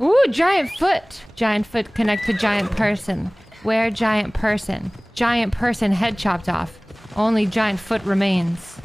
Ooh, giant foot. Giant foot connect to giant person. Where giant person? Giant person head chopped off. Only giant foot remains.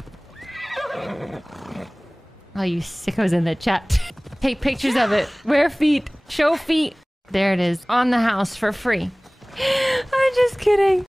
Oh, you sickos in the chat. Take pictures of it. Where feet. Show feet. There it is. On the house for free. I'm just kidding.